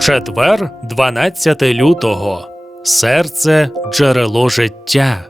Четвер, 12 лютого. Серце джерело життя.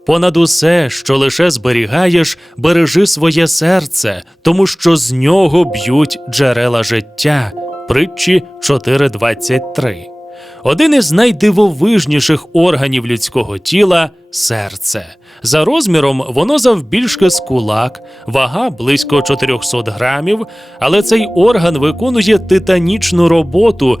Понад усе, що лише зберігаєш, бережи своє серце, тому що з нього б'ють джерела життя. Притчі 4.23. Один із найдивовижніших органів людського тіла серце. За розміром воно завбільшки з кулак, вага близько 400 грамів, але цей орган виконує титанічну роботу,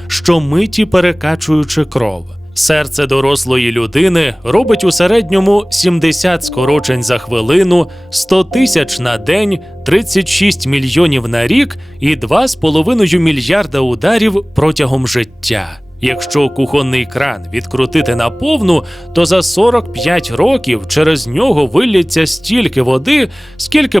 щомиті перекачуючи кров. Серце дорослої людини робить у середньому 70 скорочень за хвилину, 100 тисяч на день, 36 мільйонів на рік і 2,5 мільярда ударів протягом життя. Якщо кухонний кран відкрутити наповну, то за 45 років через нього вилляться стільки води, скільки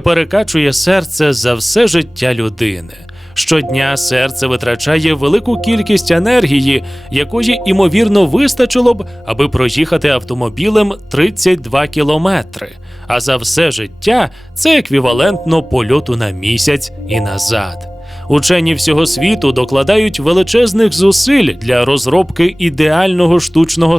перекачує серце за все життя людини. Щодня серце витрачає велику кількість енергії, якої ймовірно вистачило б, аби проїхати автомобілем 32 кілометри. А за все життя це еквівалентно польоту на місяць і назад. Учені всього світу докладають величезних зусиль для розробки ідеального штучного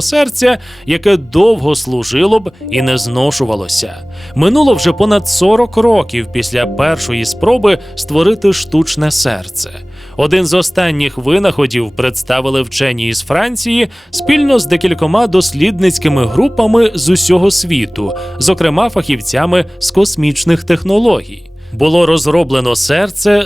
серця, яке довго служило б і не зношувалося. Минуло вже понад 40 років після першої спроби створити штучне серце. Один з останніх винаходів представили вчені із Франції спільно з декількома дослідницькими групами з усього світу, зокрема фахівцями з космічних технологій було розроблено серце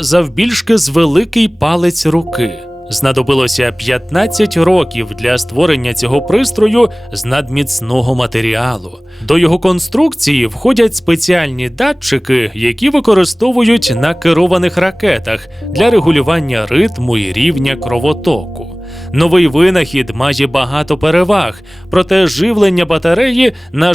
завбільшки з великий палець руки. Знадобилося 15 років для створення цього пристрою з надміцного матеріалу. До його конструкції входять спеціальні датчики, які використовують на керованих ракетах для регулювання ритму і рівня кровотоку. Новий винахід має багато переваг, проте живлення батареї, на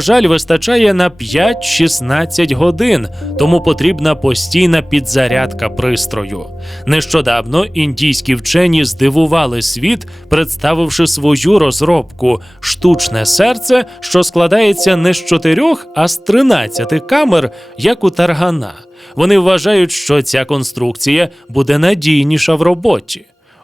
жаль, вистачає на 5-16 годин, тому потрібна постійна підзарядка пристрою. Нещодавно індійські вчені здивували світ, представивши свою розробку штучне серце, що складається не з чотирьох, а з 13 камер, як у таргана. Вони вважають, що ця конструкція буде надійніша в роботі.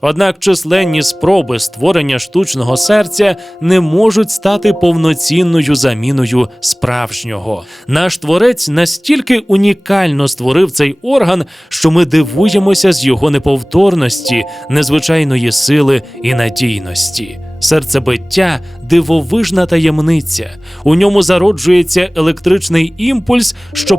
Однак численні спроби створення штучного серця не можуть стати повноцінною заміною справжнього. Наш творець настільки унікально створив цей орган, що ми дивуємося з його неповторності, незвичайної сили і надійності. Серцебиття дивовижна таємниця. У ньому зароджується електричний імпульс, що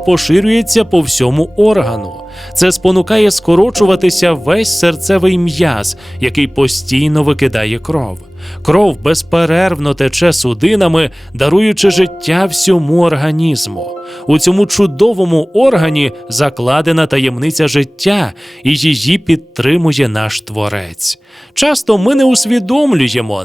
поширюється по всьому органу. Це спонукає скорочуватися весь серцевий м'яз, який постійно викидає кров. Кров безперервно тече судинами, даруючи життя всьому організму. У цьому чудовому органі закладена таємниця життя, і її підтримує наш творець. Часто ми не усвідомлюємо,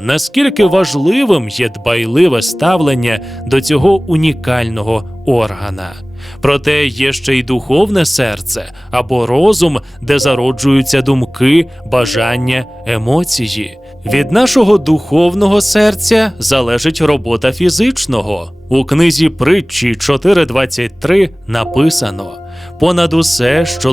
наскільки важливим є дбайливе ставлення до цього унікального органа. Проте є ще й духовне серце або розум, де зароджуються думки, бажання, емоції. Від нашого духовного серця залежить робота фізичного. У книзі притчі 4.23 написано: понад усе, що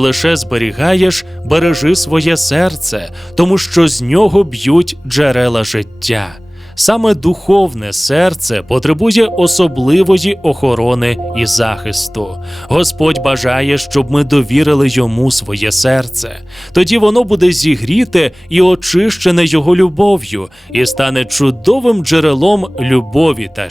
лише зберігаєш, бережи своє серце, тому що з нього б'ють джерела життя. Саме духовне серце потребує особливої охорони і захисту. Господь бажає, щоб ми довірили йому своє серце. Тоді воно буде зігріте і очищене його любов'ю, і стане чудовим джерелом любові та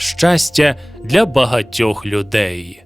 щастя для багатьох людей.